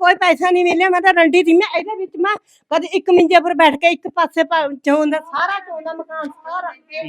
ਕੋਈ ਪੈਸਾ ਨਹੀਂ ਮਿਲਿਆ ਮੈਂ ਤਾਂ ਰੰਡੀ ਦੀ ਮੈਂ ਇਹਦੇ ਵਿੱਚ ਮੈਂ ਕਦੇ ਇੱਕ ਮਿੰਜੇ ਪਰ ਬੈਠ ਕੇ ਇੱਕ ਪਾਸੇ ਪਾ- ਚੋਂਦਾ ਸਾਰਾ ਚੋਂਦਾ ਮਕਾਨ ਸਾਰਾ। ਇੱਥੇ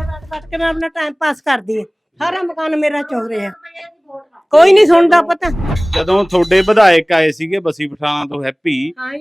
ਬੈਠ ਬੈਠ ਕੇ ਮੈਂ ਆਪਣਾ ਟਾਈਮ ਪਾਸ ਕਰਦੀ ਹਾਂ। ਸਾਰਾ ਮਕਾਨ ਮੇਰਾ ਚੋ ਰਿਹਾ। ਕੋਈ ਨਹੀਂ ਸੁਣਦਾ ਪਤਾ। ਜਦੋਂ ਤੁਹਾਡੇ ਵਿਧਾਇਕ ਆਏ ਸੀਗੇ ਬਸੀ ਪਠਾਣਾ ਤੋਂ ਹੈਪੀ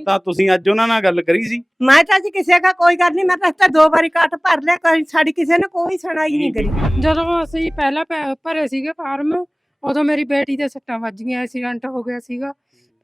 ਤਾਂ ਤੁਸੀਂ ਅੱਜ ਉਹਨਾਂ ਨਾਲ ਗੱਲ ਕਰੀ ਸੀ? ਮੈਂ ਤਾਂ ਜੀ ਕਿਸੇ ਦਾ ਕੋਈ ਗੱਲ ਨਹੀਂ ਮੈਂ ਤਾਂ ਇੱਥੇ ਦੋ ਵਾਰੀ ਕੱਟ ਭਰ ਲਿਆ ਕੋਈ ਸਾਡੀ ਕਿਸੇ ਨੇ ਕੋਈ ਸੁਣਾਈ ਨਹੀਂ ਕਰੀ। ਜਦੋਂ ਅਸੀਂ ਪਹਿਲਾਂ ਭਰੇ ਸੀਗੇ ਫਾਰਮ ਉਦੋਂ ਮੇਰੀ ਬੇਟੀ ਦੇ ਸੱਟਾਂ ਵੱਜ ਗਈਆਂ ਐਕਸੀਡੈਂਟ ਹੋ ਗਿਆ ਸੀਗਾ।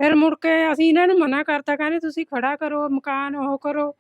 ਫਿਰ ਮੁੜ ਕੇ ਅਸੀਂ ਇਹਨਾਂ ਨੂੰ ਮਨਾ ਕਰਤਾ ਕਹਿੰਦੇ ਤੁਸੀਂ ਖੜਾ ਕਰੋ ਮਕਾਨ ਉਹ ਕਰੋ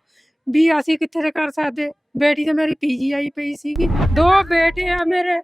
ਵੀ ਅਸੀਂ ਕਿੱਥੇ ਕਰ ਸਕਦੇ? ਬੇਟੀ ਤੇ ਮੇਰੀ ਪੀਜੀ ਆਈ ਪਈ ਸੀਗੀ। ਦੋ ਬੇਟੇ ਆ ਮੇਰੇ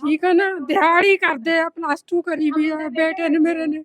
ਠੀਕ ਆ ਨਾ? ਦਿਹਾੜੀ ਕਰਦੇ ਆ ਪਲੱਸ 2 ਕਰੀ ਵੀ ਆ ਬੇਟੇ ਨੇ ਮੇਰੇ ਨੇ।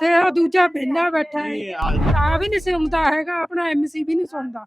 ਤੇ ਉਹ ਦੂਜਾ ਵਿਹਲਾ ਬੈਠਾ ਹੈ। ਆ- ਵੀ ਨਹੀਂ ਸੁਣਦਾ ਹੈਗਾ ਆਪਣਾ ਐਮਸੀ ਵੀ ਨਹੀਂ ਸੁਣਦਾ।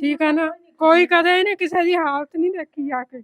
ਠੀਕ ਆ ਨਾ? ਕੋਈ ਕਦੇ ਇਹਨੇ ਕਿਸੇ ਦੀ ਹਾਲਤ ਨਹੀਂ ਦੇਖੀ ਆ ਕੇ।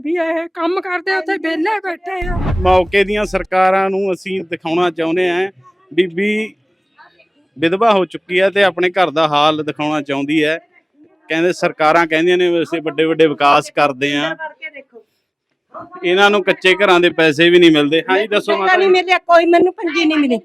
ਵੀ ਇਹ ਕੰਮ ਕਰਦੇ ਉੱਥੇ ਵਿਹਲੇ ਬੈਠੇ ਆ। ਮੌਕੇ ਦੀਆਂ ਸਰਕਾਰਾਂ ਨੂੰ ਅਸੀਂ ਦਿਖਾਉਣਾ ਚਾਹੁੰਦੇ ਆਂ ਬੀਬੀ ਵਿਧਵਾ ਹੋ ਚੁੱਕੀ ਹੈ ਤੇ ਆਪਣੇ ਘਰ ਦਾ ਹਾਲ ਦਿਖਾਉਣਾ ਚਾਹੁੰਦੀ ਹੈ। ਕਹਿੰਦੇ ਸਰਕਾਰਾਂ ਕਹਿੰਦੀਆਂ ਨੇ ਅਸੀਂ ਵੱਡੇ ਵੱਡੇ ਵਿਕਾਸ ਕਰਦੇ ਆਂ ਇਹਨਾਂ ਨੂੰ ਕੱਚੇ ਘਰਾਂ ਦੇ ਪੈਸੇ ਵੀ ਨਹੀਂ ਮਿਲਦੇ। ਹਾਂਜੀ ਦੱਸੋ ਮਾਤਾ ਨਹੀਂ ਮਿਲਿਆ ਕੋਈ ਮੈਨੂੰ ਪੰਜੀ ਨਹੀਂ ਮਿਲੀ।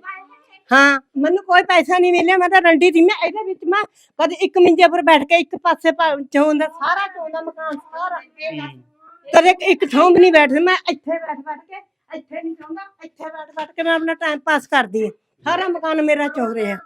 ਹਾਂ ਮੈਨੂੰ ਕੋਈ ਪੈਸਾ ਨਹੀਂ ਮਿਲਿਆ ਮੈਂ ਤਾਂ ਰੰਡੀ ਦੀ ਮੈਂ ਇਹਦੇ ਵਿੱਚ ਮੈਂ ਕਦੇ ਇੱਕ ਮਿੰਜੇ ਪਰ ਬੈਠ ਕੇ ਇੱਕ ਪਾਸੇ ਚੋਂਦਾ ਸਾਰਾ ਚੋਂਦਾ ਮਕਾਨ ਸਾਰਾ ਕਦੇ ਇੱਕ ਥਾਂ ਵੀ ਨਹੀਂ ਬੈਠਦੀ ਮੈਂ ਇੱਥੇ ਬੈਠ ਬੈਠ ਕੇ ਇੱਥੇ ਨਹੀਂ ਚਾਹੁੰਦਾ ਇੱਥੇ ਬੈਠ ਬੈਠ ਕੇ ਮੈਂ ਆਪਣਾ ਟਾਈਮ ਪਾਸ ਕਰਦੀ ਹਾਂ। ਸਾਰਾ ਮਕਾਨ ਮੇਰਾ ਚੋ ਰਿਹਾ।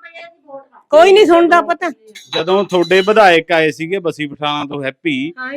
ਕੋਈ ਨਹੀਂ ਸੁਣਦਾ ਪਤਾ। ਜਦੋਂ ਤੁਹਾਡੇ ਵਿਧਾਇਕ ਆਏ ਸੀਗੇ ਬਸੀ ਪਠਾਣਾ ਤੋਂ ਹੈਪੀ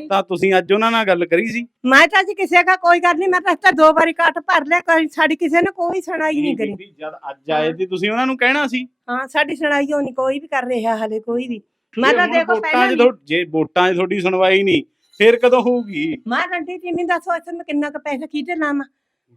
ਤਾਂ ਤੁਸੀਂ ਅੱਜ ਉਹਨਾਂ ਨਾਲ ਗੱਲ ਕਰੀ ਸੀ? ਮੈਂ ਤਾਂ ਜੀ ਕਿਸੇ ਦਾ ਕੋਈ ਗੱਲ ਨਹੀਂ ਮੈਂ ਤਾਂ ਦੋ ਵਾਰੀ ਕੱਟ ਭਰ ਲਿਆ ਕੋਈ ਸਾਡੀ ਕਿਸੇ ਨੇ ਕੋਈ ਸੁਣਾਈ ਨਹੀਂ ਕਰੀ। ਜਦ ਅੱਜ ਆਏ ਸੀ ਤੁਸੀਂ ਉਹਨਾਂ ਨੂੰ ਕਹਿਣਾ ਸੀ? ਹਾਂ ਸਾਡੀ ਸੁਣਾਈ ਹੋਣੀ ਕੋਈ ਵੀ ਕਰ ਰਿਹਾ ਹਲੇ ਕੋਈ ਵੀ। ਮੈਂ ਤਾਂ ਦੇਖੋ ਪਹਿਲਾਂ ਤੁਹਾਡੀ- ਜੇ ਵੋਟਾਂ 'ਚ ਤੁਹਾਡੀ ਸੁਣਵਾਈ ਨਹੀਂ ਫਿਰ ਕਦੋਂ ਹੋਊਗੀ? ਮੈਂ ਰੰਡੀ ਟੀਮੀ ਦਾ ਸੋਚ ਮੈਂ ਕਿੰਨਾ ਕੁ ਪੈਸਾ ਕਿਹਦੇ ਨਾਮ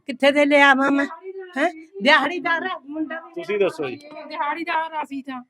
ਕਿੱਥੇ ਦੇ ਲਿਆ ਮੈਂ? ਹੈ? ਦਿਹਾੜੀਦਾਰ ਆ ਮੁੰਡਾ ਵੀ ਤੁਸੀਂ ਦੱਸੋ ਜੀ। ਦਿਹਾੜੀਦਾਰ ਅਸੀਂ ਤਾਂ।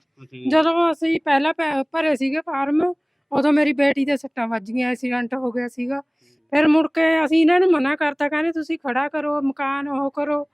ਜਦੋਂ ਅਸੀਂ ਪਹਿਲਾਂ ਭੈ- ਭਰੇ ਸੀਗੇ ਫਾਰਮ ਉਦੋਂ ਮੇਰੀ ਬੇਟੀ ਦੇ ਸੱਟਾਂ ਵੱਜ ਗਈਆਂ ਐਕਸੀਡੈਂਟ ਹੋ ਗਿਆ ਸੀਗਾ। ਫਿਰ ਮੁੜ ਕੇ ਅਸੀਂ ਇਹਨਾਂ ਨੂੰ ਮਨਾ ਕਰਤਾ ਕਹਿੰਦੇ ਤੁਸੀਂ ਖੜਾ ਕਰੋ ਮਕਾਨ ਉਹ ਕਰੋ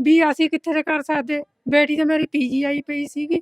ਵੀ ਅਸੀਂ ਕਿੱਥੇ ਤੇ ਕਰ ਸਕਦੇ? ਬੇਟੀ ਤੇ ਮੇਰੀ ਪੀਜੀ ਆਈ ਪਈ ਸੀਗੀ।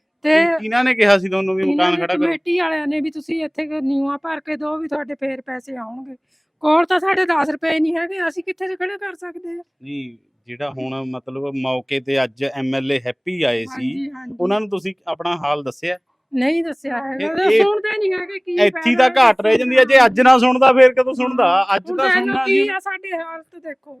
ਤੇ ਕਿਹਨਾਂ ਨੇ ਕਿਹਾ ਸੀ ਤੁਹਾਨੂੰ ਵੀ ਇਹਨਾਂ ਮਕਾਨ ਨੇ ਖੜਾ ਕਰੋ? ਕਮੇਟੀ ਵਾਲਿਆਂ ਨੇ ਵੀ ਤੁਸੀਂ ਇੱਥੇ ਕਿ ਨੀਵਾਂ ਭਰ ਕੇ ਦਿਓ ਵੀ ਤੁਹਾਡੇ ਫੇਰ ਪੈਸੇ ਆਉਣਗੇ। ਕੋਲ ਤਾਂ ਸਾਡੇ 10 ਰੁਪਏ ਨਹੀਂ ਹੈਗੇ ਅਸੀਂ ਕਿੱਥੇ ਤੇ ਖੜੇ ਕਰ ਸਕਦੇ ਆ? ਨਹੀਂ ਜਿਹੜਾ ਹੁਣ ਮਤਲਬ ਮੌਕੇ ਤੇ ਅੱਜ ਐਮਐਲਏ ਹੈਪੀ ਆਏ ਸੀ ਹਾਂਜੀ, ਹਾਂਜੀ। ਉਹਨਾਂ ਨੂੰ ਤੁਸੀਂ ਆਪਣਾ ਹਾਲ ਦੱਸਿਆ? ਨਹੀਂ ਦੱਸਿਆ ਹੈਗਾ ਇਹ- ਉਹ ਇਹ- ਸੁਣਦੇ ਨਹੀਂ ਹੈਗੇ ਕੀ ਇੱਥੇ ਹੀ ਤਾਂ ਘਾਟ ਰਹਿ ਜਾਂਦੀ ਹੈ ਜੇ ਅੱਜ ਨਾ ਸੁਣਦਾ ਫੇਰ ਕਦੋਂ ਸੁਣਦਾ? ਅੱਜ ਤਾਂ ਸੁਣਨਾ ਕੀ ਸੀ ਆ ਸਾਡੇ ਹਾਲਤ ਦੇਖੋ।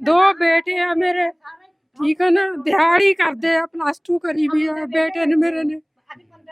ਦੋ ਬੇਟੇ ਆ ਮੇਰੇ ਠੀਕ ਆ ਨਾ? ਦਿਹਾੜੀ ਕਰਦੇ ਆ ਪਲੱਸ 2 ਕਰੀ ਵੀ ਆ ਬੇਟੇ ਨੇ ਮੇਰੇ ਨੇ।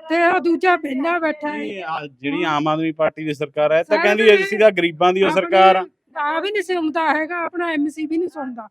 ਤੇ ਉਹ ਦੂਜਾ ਵਿਹਲਾ ਬੈਠਾ ਹੈ ਆ ਜਿਹੜੀ ਆਮ ਆਦਮੀ ਪਾਰਟੀ ਦੀ ਸਰਕਾਰ ਹੈ ਤਾਂ ਕਹਿੰਦੀ ਐ ਅਸੀਂ ਤਾਂ ਗਰੀਬਾਂ ਦੀ ਸਰਕਾਰ ਆ। ਆ ਵੀ ਨਹੀਂ ਸੁਣਦਾ ਹੈਗਾ ਆਪਣਾ ਐਮਸੀ ਵੀ ਨਹੀਂ ਸੁਣਦਾ।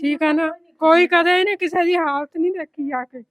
ਠੀਕ ਆ ਨਾ? ਕੋਈ ਕਦੇ ਇਹਨੇ ਕਿਸੇ ਦੀ ਹਾਲਤ ਨਹੀਂ ਦੇਖੀ ਆ ਕੇ।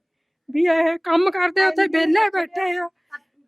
ਵੀ ਇਹ ਕੰਮ ਕਰਦੇ ਉੱਥੇ ਵਿਹਲੇ ਬੈਠੇ ਆ।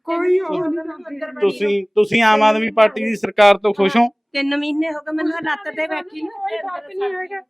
ਕੋਈ ਉਹ ਨਹੀਂ ਕਰਦਾ। ਤੁਸੀਂ ਤੁਸੀਂ ਆਮ ਆਦਮੀ ਪਾਰਟੀ ਦੀ ਸਰਕਾਰ ਤੋਂ ਖੁਸ਼ ਹੋ? ਤਿੰਨ ਮਹੀਨੇ ਹੋ ਗਏ ਮੈਨੂੰ ਲੱਤ ਤੇ ਬੈਠੀ ਨੂੰ ਕੋਈ ਬਾਤ ਨਹੀਂ ਹੈਗਾ।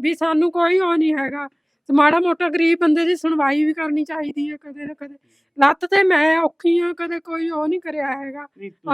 ਵੀ ਸਾਨੂੰ ਕੋਈ ਉਹ ਨਹੀਂ ਹੈਗਾ। ਤੇ ਮਾੜਾ ਮੋਟਾ ਗਰੀਬ ਬੰਦੇ ਦੀ ਸੁਣਵਾਈ ਵੀ ਕਰਨੀ ਚਾਹੀਦੀ ਹੈ ਕਦੇ ਨਾ ਕਦੇ। ਲੱਤ ਤੇ ਮੈਂ ਔਖੀ ਆ ਕਦੇ ਕੋਈ ਉਹ ਨਹੀਂ ਕਰਿਆ ਹੈਗਾ।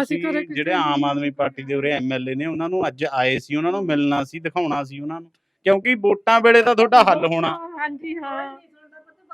ਅਸੀਂ ਕਦੇ ਜਿਹੜੇ ਆਮ ਆਦਮੀ ਪਾਰਟੀ ਦੇ ਉਰੇ ਐਮਐਲਏ ਨੇ ਉਹਨਾਂ ਨੂੰ ਅੱਜ ਆਏ ਸੀ ਉਹਨਾਂ ਨੂੰ ਮਿਲਣਾ ਸੀ ਦਿਖਾਉਣਾ ਸੀ ਉਹਨਾਂ ਨੂੰ। ਕਿਉਂਕਿ ਵੋਟਾਂ ਵੇਲੇ ਤਾਂ ਤੁਹਾਡਾ ਹੱਲ ਹੋਣਾ। ਹਾਂਜੀ ਹਾਂ।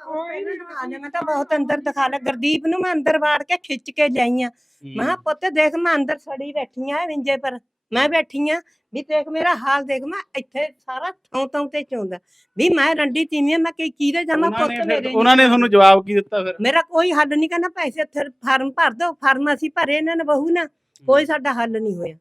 ਕੋਈ ਨੀ ਖਾਣੇ ਮੈਂ ਤਾਂ ਬਹੁਤ ਅੰਦਰ ਦਿਖਾ ਲਿਆ। ਗੁਰਦੀਪ ਨੂੰ ਮੈਂ ਅੰਦਰ ਵਾੜ ਕੇ ਖਿੱਚ ਕੇ ਲਿਆਈਆਂ ਮੈਂ ਕਿਹਾ ਪੁੱਤ ਦੇਖ ਮੈਂ ਅੰਦਰ ਸੜੀ ਬੈਠੀ ਆ ਵਿੰਜੇ ਪਰ। ਮੈਂ ਬੈਠੀ ਆ ਵੀ ਦੇਖ ਮੇਰਾ ਹਾਲ ਦੇਖ ਮੈਂ ਇੱਥੇ ਸਾਰਾ ਥਾਂ ਥਾਂ ਤੇ ਚੋਂਦਾ। ਵੀ ਮੈਂ ਰੰਡੀ ਤੀਵੀਂ ਮੈਂ ਕਿ ਕੀਰੇ ਜਾਵਾਂ ਉਹਨਾਂ ਪੁੱਤ ਮੇਰੇ ਉਹਨਾਂ ਨੇ ਤੁਹਾਨੂੰ ਜਵਾਬ ਕੀ ਦਿੱਤਾ ਫਿਰ? ਮੇਰਾ ਕੋਈ ਹੱਲ ਨਹੀਂ ਕਹਿੰਦਾ ਪੈਸੇ ਇੱਥੇ ਫਾਰਮ ਭਰ ਦਿਓ ਫਾਰਮ ਅਸੀਂ ਭਰੇ ਇਹਨਾਂ ਨੇ ਬਹੂ ਨਾ। ਕੋਈ ਸਾਡਾ ਹੱਲ ਨਹੀਂ ਹੋਇਆ।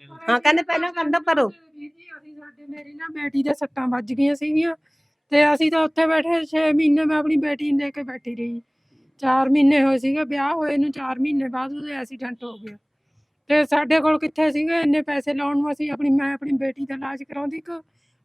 ਹਾਂ ਕਹਿੰਦੇ ਪਹਿਲਾਂ ਕਹਿੰਦਾ ਭਰੋ ਅਸੀਂ ਸਾਡੇ ਮੇਰੀ ਨਾ ਬੇਟੀ ਦੇ ਸੱਟਾਂ ਵੱਜ ਗਈਆਂ ਸੀਗੀਆਂ ਤੇ ਅਸੀਂ ਤਾਂ ਉੱਥੇ ਬੈਠੇ 6 ਮਹੀਨੇ ਮੈਂ ਆਪਣੀ ਬੇਟੀ ਨੂੰ ਲੈ ਕੇ ਬੈਠੀ ਰਹੀ। 4 ਮਹੀਨੇ ਹੋਏ ਸੀਗੇ ਵਿਆਹ ਹੋਏ ਨੂੰ 4 ਮਹੀਨੇ ਬਾਅਦ ਉਹਦੇ ਐਕਸੀਡੈਂਟ ਹੋ ਗਿਆ। ਤੇ ਸਾਡੇ ਕੋਲ ਕਿੱਥੇ ਸੀਗੇ ਇੰਨੇ ਪੈਸੇ ਲਾਉਣ ਨੂੰ ਅਸੀਂ ਆਪਣੀ ਮੈਂ ਆਪਣੀ ਬੇਟੀ ਦਾ ਇਲਾਜ ਕਰਾਉਂਦੀ ਕਿ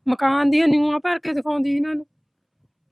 ਮਕਾਨ ਦੀਆਂ ਨਿਊਆਂ ਭਰ ਕੇ ਦਿਖਾਉਂਦੀ ਇਹਨਾਂ ਨੂੰ।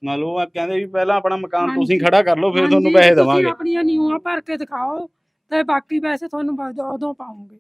ਮੰਨ ਲਓ ਆ ਕਹਿੰਦੇ ਵੀ ਪਹਿਲਾਂ ਆਪਣਾ ਮਕਾਨ ਹਾਂਜੀ। ਤੁਸੀਂ ਖੜਾ ਕਰ ਲਓ ਫਿਰ ਤੁਹਾਨੂੰ ਹਾਂਜੀ, ਪੈਸੇ ਤੁਸੀਂ ਦੇਵਾਂਗੇ। ਆਪਣੀਆਂ ਨਿਊਆਂ ਭਰ ਕੇ ਦਿਖਾਓ ਤੇ ਬਾਕੀ ਪੈਸੇ ਤੁਹਾਨੂੰ ਬਾਅਦ ਉਦੋਂ ਪਾਉਂਗੇ।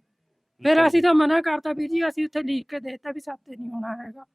ਫਿਰ ਅਸੀਂ ਤਾਂ ਮਨਾ ਕਰਤਾ ਵੀਰ ਜੀ ਅਸੀਂ ਉੱਥੇ ਲਿਖ ਕੇ ਦੇਤਾ ਵੀ ਸਾਤੇ ਨਹੀਂ ਹੋਣਾ ਹੈਗਾ।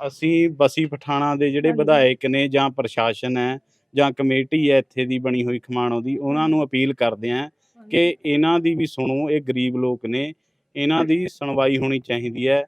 ਅਸੀਂ ਬਸੀ ਪਠਾਣਾ ਦੇ ਜਿਹੜੇ। ਵਿਧਾਇਕ ਨੇ ਜਾਂ ਪ੍ਰਸ਼ਾਸਨ ਹੈ ਜਾਂ ਕਮੇਟੀ ਹੈ ਇੱਥੇ ਦੀ ਬਣੀ ਹੋਈ ਖਮਾਣੋ ਦੀ ਉਹਨਾਂ ਨੂੰ ਅਪੀਲ ਕਰਦੇ ਆਂ ਕਿ ਇਹਨਾਂ ਦੀ ਵੀ ਸੁਣੋ ਇਹ ਗਰੀਬ ਲੋਕ ਨੇ ਇਹਨਾਂ ਦੀ ਸੁਣਵਾਈ ਹੋਣੀ ਚਾਹੀਦੀ ਹੈ।